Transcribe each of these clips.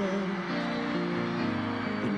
see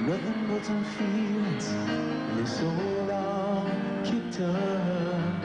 nothing but some feelings, and this old arm kicked up.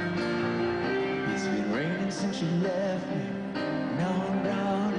It's been raining since you left me. Now I'm down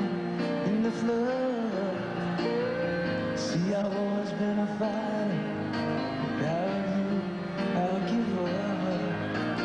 in the flood. See, I've always been a fighter. Without you, I'll give up.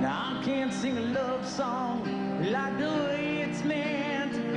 Now I can't sing a love song like the way it's meant.